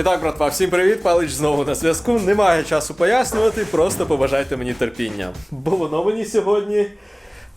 І так, братва, всім привіт, Палич знову на зв'язку. Немає часу пояснювати, просто побажайте мені терпіння. Бо воно мені сьогодні.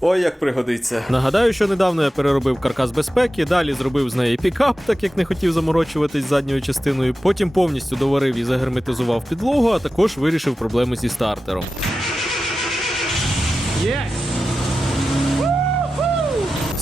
Ой, як пригодиться. Нагадаю, що недавно я переробив каркас безпеки, далі зробив з неї пікап, так як не хотів заморочуватись задньою частиною. Потім повністю доварив і загерметизував підлогу, а також вирішив проблеми зі стартером.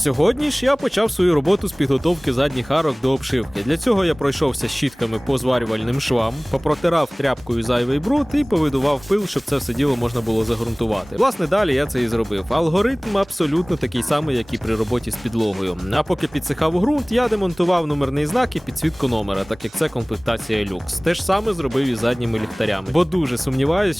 Сьогодні ж я почав свою роботу з підготовки задніх арок до обшивки. Для цього я пройшовся щітками по зварювальним швам, попротирав тряпкою зайвий бруд і повидував пил, щоб це все діло можна було загрунтувати. Власне, далі я це і зробив. Алгоритм абсолютно такий самий, як і при роботі з підлогою. А поки підсихав ґрунт, я демонтував номерний знак і підсвітку номера, так як це комплектація люкс. Те ж саме зробив і задніми ліхтарями, бо дуже сумніваюсь,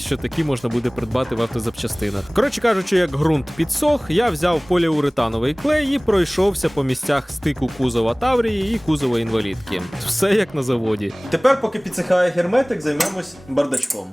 що такі можна буде придбати в автозапчастинах. Коротше кажучи, як ґрунт підсох, я взяв поліуретановий клей і пройшовся по місцях стику кузова Таврії і кузова інвалідки. Все як на заводі. Тепер, поки підсихає герметик, займемось бардачком.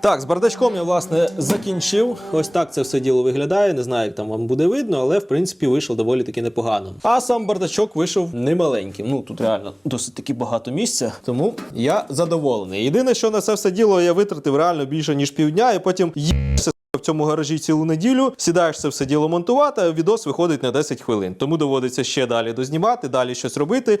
Так, з бардачком я власне закінчив. Ось так це все діло виглядає. Не знаю, як там вам буде видно, але в принципі вийшов доволі таки непогано. А сам бардачок вийшов немаленьким. Ну тут реально досить таки багато місця, тому я задоволений. Єдине, що на це все діло я витратив реально більше ніж півдня, і потім їбся цьому гаражі цілу неділю, сідаєш це все діло монтувати, а відос виходить на 10 хвилин. Тому доводиться ще далі дознімати, далі щось робити.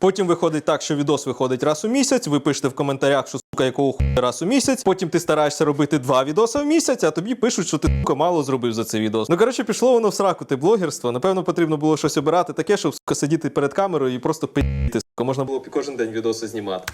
Потім виходить так, що відос виходить раз у місяць. Ви пишете в коментарях, що сука, якого хуя раз у місяць. Потім ти стараєшся робити два відоси в місяць, а тобі пишуть, що ти сука, мало зробив за цей відос. Ну коротше, пішло воно в сраку, ти блогерство. Напевно, потрібно було щось обирати таке, щоб сука, сидіти перед камерою і просто пи***ти. Сука. Можна було б кожен день відоси знімати.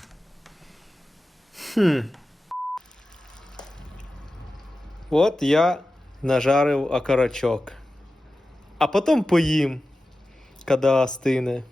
Хм. От я нажарив окорочок. А потом поїм, коли остине.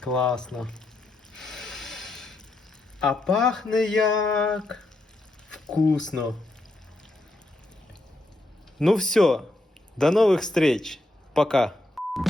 Класно. А пахне як вкусно. Ну все, до нових встреч. Пока.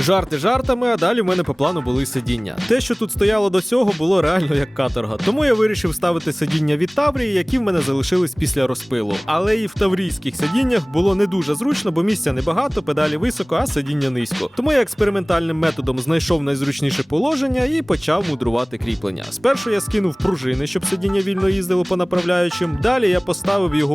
Жарти жартами, а далі в мене по плану були сидіння. Те, що тут стояло до цього, було реально як каторга. Тому я вирішив ставити сидіння від Таврії, які в мене залишились після розпилу. Але і в таврійських сидіннях було не дуже зручно, бо місця небагато, педалі високо, а сидіння низько. Тому я експериментальним методом знайшов найзручніше положення і почав мудрувати кріплення. Спершу я скинув пружини, щоб сидіння вільно їздило по направляючим. Далі я поставив його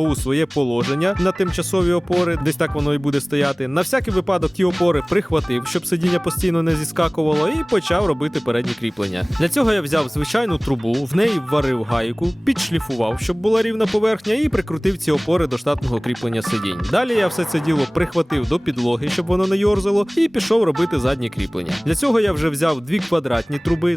у своє положення на тимчасові опори, десь так воно і буде стояти. На всякий випадок ті опори прихватив, щоб сидіння постійно не зіскакувало, і почав робити передні кріплення. Для цього я взяв звичайну трубу, в неї вварив гайку, підшліфував, щоб була рівна поверхня, і прикрутив ці опори до штатного кріплення сидінь. Далі я все це діло прихватив до підлоги, щоб воно не йорзало, і пішов робити задні кріплення. Для цього я вже взяв дві квадратні труби,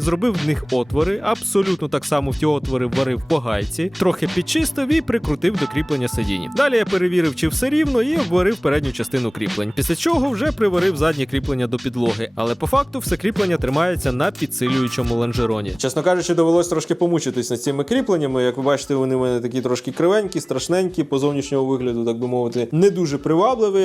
зробив в них отвори, абсолютно так само в ті отвори вварив по гайці, трохи підчистив і прикрутив до кріплення сидінь. Далі я перевірив, чи все рівно, і обварив передню частину кріплень. Після чого вже приварив заднє кріплення до підлоги, але по факту все кріплення тримається на підсилюючому лонжероні. Чесно кажучи, довелось трошки помучитись над цими кріпленнями. Як ви бачите, вони в мене такі трошки кривенькі, страшненькі, по зовнішнього вигляду, так би мовити, не дуже привабливі,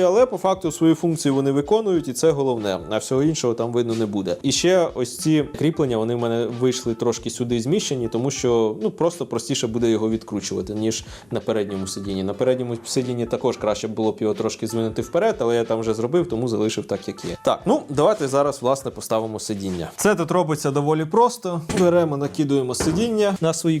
але по факту свою функцію вони виконують, і це головне. А всього іншого там видно не буде. І ще ось ці кріплення вони в мене вийшли трошки сюди зміщені, тому що ну просто простіше буде його відкручувати, ніж на передньому сидінні. На передньому сидінні також краще було б його трошки звинути вперед, але я там вже зробив, тому залишив так, як є. Так, ну давайте зараз власне поставимо сидіння. Це тут робиться доволі просто. Беремо, накидуємо сидіння на свої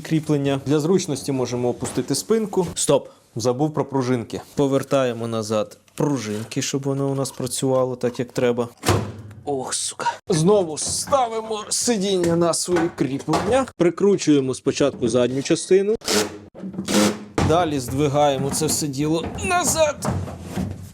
кріплення. Для зручності можемо опустити спинку. Стоп! Забув про пружинки. Повертаємо назад пружинки, щоб воно у нас працювало так, як треба. Ох, сука. Знову ставимо сидіння на свої кріплення. Прикручуємо спочатку задню частину. Далі здвигаємо це все діло назад.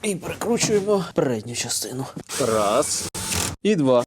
І прикручуємо передню частину. Раз. І два.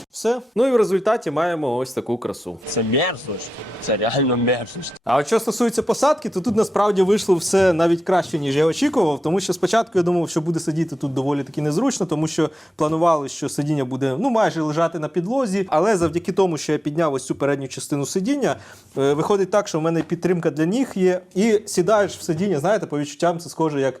Все. Ну і в результаті маємо ось таку красу. Це мерзость. Це реально мерзость. А от що стосується посадки, то тут насправді вийшло все навіть краще, ніж я очікував. Тому що спочатку я думав, що буде сидіти тут доволі таки незручно, тому що планували, що сидіння буде ну майже лежати на підлозі. Але завдяки тому, що я підняв ось цю передню частину сидіння, е, виходить так, що в мене підтримка для ніг є. І сідаєш в сидіння, знаєте, по відчуттям це схоже, як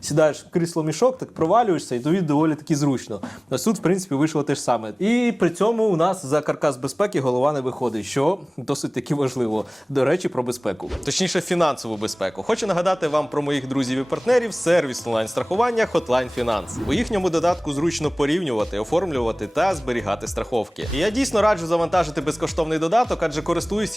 сідаєш в крісло мішок, так провалюєшся, і тобі доволі таки зручно. Ось тут, в принципі, вийшло те ж саме. І при цьому у нас за каркас безпеки голова не виходить, що досить таки важливо. До речі, про безпеку. Точніше, фінансову безпеку. Хочу нагадати вам про моїх друзів і партнерів сервіс онлайн-страхування Hotline Finance. У їхньому додатку зручно порівнювати, оформлювати та зберігати страховки. І я дійсно раджу завантажити безкоштовний додаток, адже користуюсь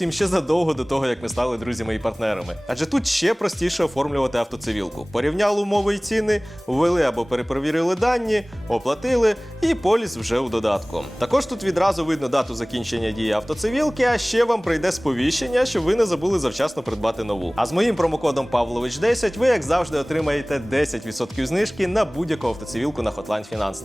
їм ще задовго до того, як ми стали друзями і партнерами. Адже тут ще простіше оформлювати автоцивілку. Порівняли умови і ціни, ввели або перепровірили дані, оплатили, і поліс вже у додатку. Також тут відразу видно дату закінчення дії автоцивілки, а ще вам прийде сповіщення, щоб ви не забули завчасно придбати нову. А з моїм промокодом Павлович 10 ви, як завжди, отримаєте 10% знижки на будь-яку автоцивілку на Hotline Finance.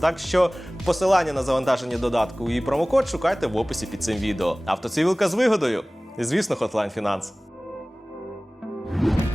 Так що посилання на завантаження додатку і промокод шукайте в описі під цим відео. Автоцивілка з вигодою. І звісно, Hotline Finance.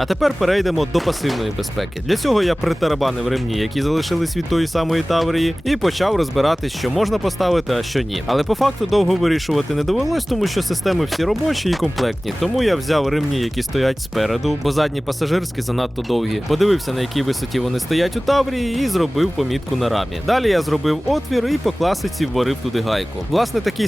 А тепер перейдемо до пасивної безпеки. Для цього я притарабанив ремні, які залишились від тої самої Таврії, і почав розбирати, що можна поставити, а що ні. Але по факту довго вирішувати не довелось, тому що системи всі робочі і комплектні. Тому я взяв ремні, які стоять спереду, бо задні пасажирські занадто довгі. Подивився, на якій висоті вони стоять у Таврії, і зробив помітку на рамі. Далі я зробив отвір і по класиці вварив туди гайку. Власне, такий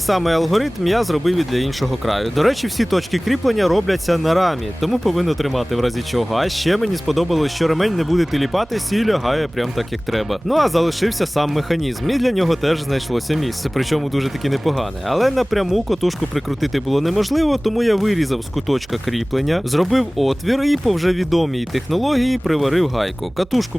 самий алгоритм я зробив і для іншого краю. До речі, всі точки кріплення робляться на рамі, тому повинно тримати в разі чого. А ще мені сподобалось, що ремень не буде тіліпатись і лягає прям так, як треба. Ну а залишився сам механізм, і для нього теж знайшлося місце, причому дуже таки непогане. Але напряму котушку прикрутити було неможливо, тому я вирізав з куточка кріплення, зробив отвір і по вже відомій технології приварив гайку. Катушку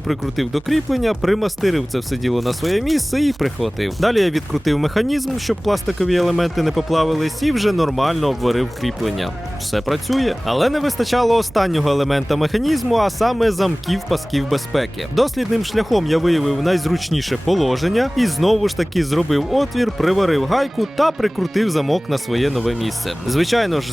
прикрутив до кріплення, примастирив це все діло на своє місце і прихватив. Далі я відкрутив механізм, щоб пластикові елементи не поплавились, і вже нормально обварив кріплення. Все працює, але не вистачало останнього елемента механізму, а саме замків пасків безпеки. Дослідним шляхом я виявив найзручніше положення і знову ж таки зробив отвір, приварив гайку та прикрутив замок на своє нове місце. Звичайно ж,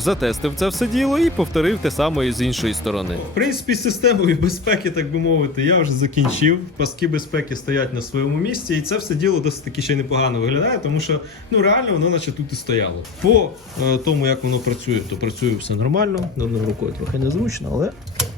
затестив це все діло і повторив те саме і з іншої сторони. В принципі, системою безпеки, так би мовити, я вже закінчив. Паски безпеки стоять на своєму місці, і це все діло досить таки ще непогано виглядає, тому що ну реально воно наче тут і стояло. По е, тому, як воно працює, то працює все нормально. Одною рукою трохи незручно, але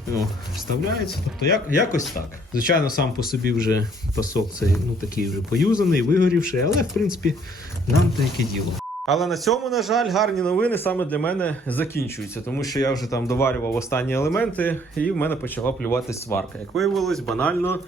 ну, вставляється. Тобто як, якось так. Звичайно, сам по собі вже пасок цей ну такий вже поюзаний, вигорівший, але в принципі нам то яке діло. Але на цьому, на жаль, гарні новини саме для мене закінчуються, тому що я вже там доварював останні елементи, і в мене почала плюватись сварка. Як виявилось, банально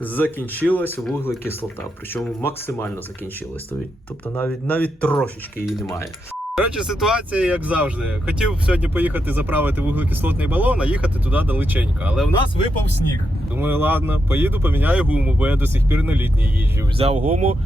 закінчилась вуглекислота. Причому максимально закінчилась. Тобто навіть навіть трошечки її немає. Коротше, ситуація як завжди. Хотів сьогодні поїхати заправити вуглекислотний балон, а їхати туди далеченько. Але в нас випав сніг. Думаю, ладно, поїду, поміняю гуму, бо я до сих пір на літній їжджу. Взяв гуму,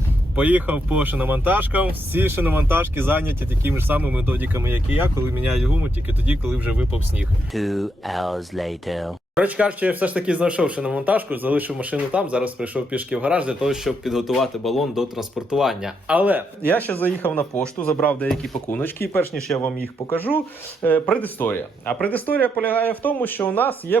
поїхав по шиномонтажкам. Всі шиномонтажки зайняті такими ж самими методиками, як і я, коли міняють гуму, тільки тоді, коли вже випав сніг. Two hours later. Коротше кажучи, я все ж таки знайшов шиномонтажку, залишив машину там. Зараз прийшов пішки в гараж для того, щоб підготувати балон до транспортування. Але я ще заїхав на пошту, забрав деякі пакуночки, і перш ніж я вам їх покажу. е, Предісторія. А предісторія полягає в тому, що у нас є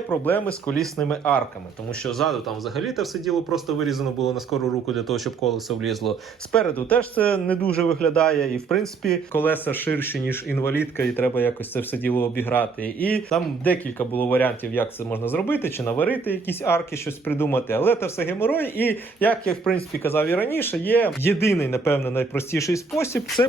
проблеми з колісними арками, тому що ззаду там взагалі те все діло просто вирізано було на скору руку для того, щоб колесо влізло. Спереду теж це не дуже виглядає, і в принципі колеса ширші ніж інвалідка, і треба якось це все діло обіграти. І там декілька було варіантів, як це можна зробити, чи наварити якісь арки, щось придумати. Але це все геморой. І як я в принципі казав і раніше, є єдиний, напевно, найпростіший спосіб це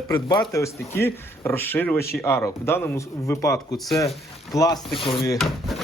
придбати ось такі розширювачі арок. В даному випадку це пластикові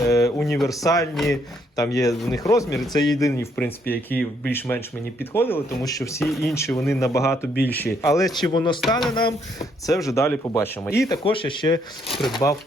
е, універсальні. Там є в них розміри. Це єдині, в принципі, які більш-менш мені підходили, тому що всі інші вони набагато більші. Але чи воно стане нам, це вже далі побачимо. І також я ще придбав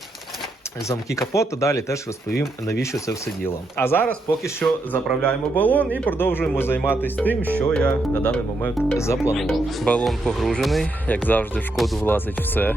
замки капота. Далі теж розповім, навіщо це все діло. А зараз поки що заправляємо балон і продовжуємо займатися тим, що я на даний момент запланував. Балон погружений, як завжди, в шкоду влазить все.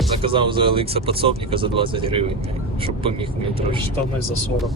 Заказав за Олекса подсобника за 20 гривень, щоб поміг мені трошки. Штани за 40.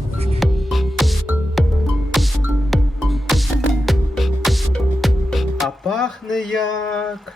А пахне як.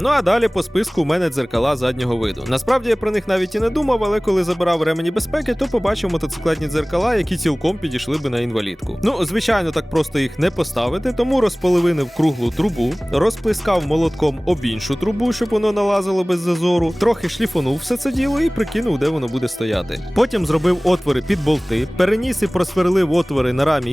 Ну а далі по списку у мене дзеркала заднього виду. Насправді я про них навіть і не думав, але коли забирав ремені безпеки, то побачив мотоциклетні дзеркала, які цілком підійшли би на інвалідку. Ну, звичайно, так просто їх не поставити, тому розполовинив круглу трубу, розплескав молотком об іншу трубу, щоб воно налазило без зазору, трохи шліфонув все це діло і прикинув, де воно буде стояти. Потім зробив отвори під болти, переніс і просверлив отвори на рамі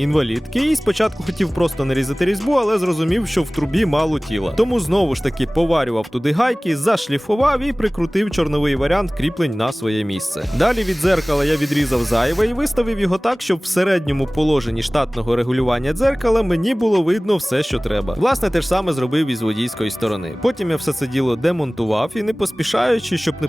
інвалідки, і спочатку хотів просто нарізати різьбу, але зрозумів, що в трубі мало тіла. Тому знову ж таки поварював туди гайки, зашліфував і прикрутив чорновий варіант кріплень на своє місце. Далі від дзеркала я відрізав зайве і виставив його так, щоб в середньому положенні штатного регулювання дзеркала мені було видно все, що треба. Власне, те ж саме зробив і з водійської сторони. Потім я все це діло демонтував і, не поспішаючи, щоб не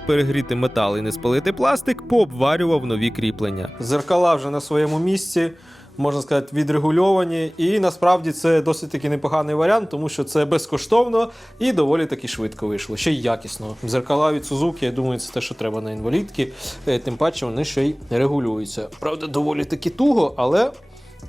перегріти метал і не спалити пластик, пообварював нові кріплення. Зеркала вже на своєму місці можна сказати, відрегульовані. І насправді це досить таки непоганий варіант, тому що це безкоштовно і доволі таки швидко вийшло. Ще й якісно. Зеркала від Suzuki, я думаю, це те, що треба на інвалідки. Е, Тим паче вони ще й регулюються. Правда, доволі таки туго, але.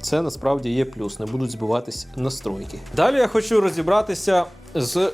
Це насправді є плюс, не будуть збиватись настройки. Далі я хочу розібратися з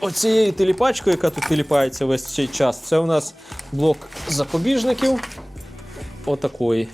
оцією теліпачкою, яка тут теліпається весь цей час. Це у нас блок запобіжників. Отакої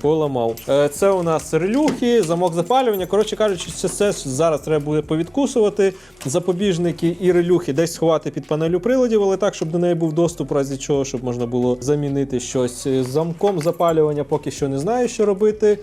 поламав. Е, Це у нас релюхи, замок запалювання. Коротше кажучи, це все зараз треба буде повідкусувати. Запобіжники і релюхи десь сховати під панелю приладів, але так, щоб до неї був доступ, разі чого, щоб можна було замінити щось з замком запалювання. Поки що не знаю, що робити.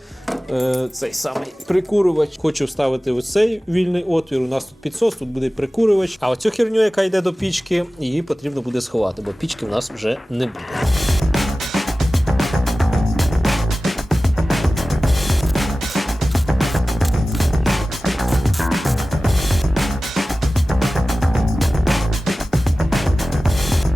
Е, Цей самий прикурювач. Хочу вставити ось цей вільний отвір. У нас тут підсос, тут буде прикурювач. А оцю херню, яка йде до пічки, її потрібно буде сховати, бо пічки в нас вже не буде.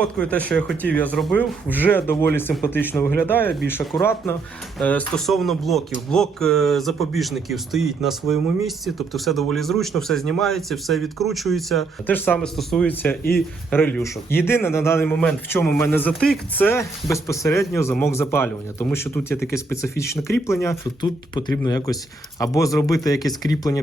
Власне, те, що я хотів, я зробив. Вже доволі симпатично виглядає, більш акуратно. Е, стосовно блоків, блок е, запобіжників стоїть на своєму місці, тобто все доволі зручно, все знімається, все відкручується. Те ж саме стосується і релюшок. Єдине на даний момент, в чому мене затик, це безпосередньо замок запалювання, тому що тут є таке специфічне кріплення, що тут потрібно якось або зробити якесь кріплення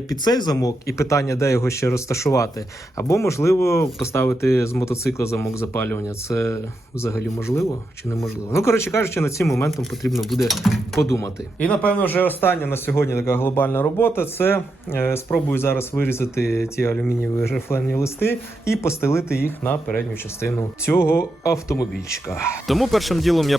під цей замок, і питання, де його ще розташувати, або можливо поставити з мотоцикла замок запалювання. Це взагалі можливо чи неможливо? Ну, коротше кажучи, над цим моментом потрібно буде подумати. І напевно, вже остання на сьогодні така глобальна робота. Це е, спробую зараз вирізати ті алюмінієві рифленні листи і постелити їх на передню частину цього автомобільчика. Тому першим ділом я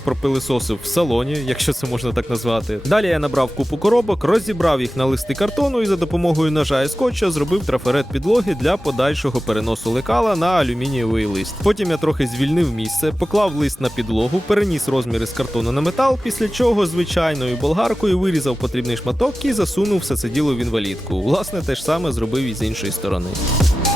пропилисосив в салоні, якщо це можна так назвати. Далі я набрав купу коробок, розібрав їх на листи картону і за допомогою ножа і скотча зробив трафарет підлоги для подальшого переносу лекала на алюмінієвий лист. Потім я трохи звільнив місце, поклав лист на підлогу, переніс розміри з картону на метал, після чого звичайною болгаркою вирізав потрібний шматок і засунув все це діло в інвалідку. Власне, те ж саме зробив і з іншої сторони.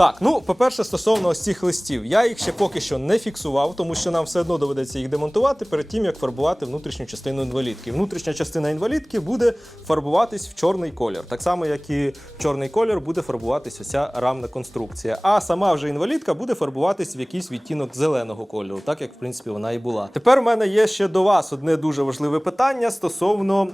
Так, ну по-перше, стосовно ось цих листів, я їх ще поки що не фіксував, тому що нам все одно доведеться їх демонтувати перед тим, як фарбувати внутрішню частину інвалідки. Внутрішня частина інвалідки буде фарбуватись в чорний колір, так само, як і в чорний колір буде фарбуватись оця рамна конструкція. А сама вже інвалідка буде фарбуватись в якийсь відтінок зеленого кольору, так як в принципі вона і була. Тепер у мене є ще до вас одне дуже важливе питання стосовно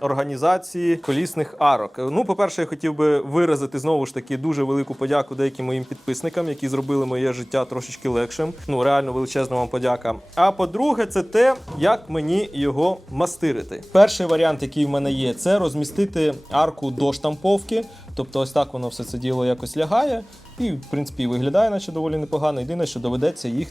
організації колісних арок. Ну, по-перше, я хотів би виразити знову ж таки дуже велику подяку деяким моїм підписникам, які зробили моє життя трошечки легшим. Ну реально величезна вам подяка. А по-друге, це те, як мені його мастирити. Перший варіант, який в мене є, це розмістити арку до штамповки. Тобто, ось так воно все це діло якось лягає, і, в принципі, виглядає, наче доволі непогано. Єдине, що доведеться їх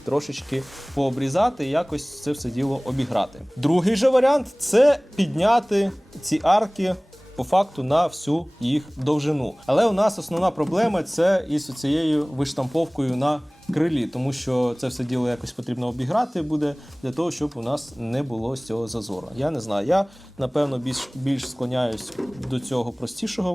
трошечки пообрізати і якось це все діло обіграти. Другий же варіант це підняти ці арки по факту на всю їх довжину. Але у нас основна проблема це із цією виштамповкою на крилі, тому що це все діло якось потрібно обіграти буде для того, щоб у нас не було з цього зазору. Я не знаю. Я напевно більш, більш склоняюсь до цього простішого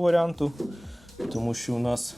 варіанту, тому що у нас,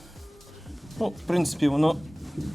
ну, в принципі, воно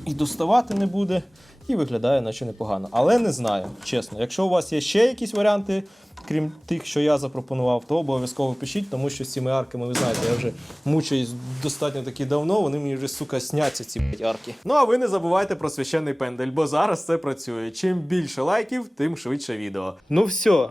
і доставати не буде. І виглядає наче непогано. Але не знаю, чесно. Якщо у вас є ще якісь варіанти, крім тих, що я запропонував, то обов'язково пишіть, тому що з цими арками, ви знаєте, я вже мучаюсь достатньо таки давно, вони мені вже, сука, сняться ці арки. Ну а ви не забувайте про священний пендель, бо зараз це працює. Чим більше лайків, тим швидше відео. Ну все,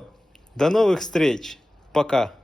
до нових встреч. Пока.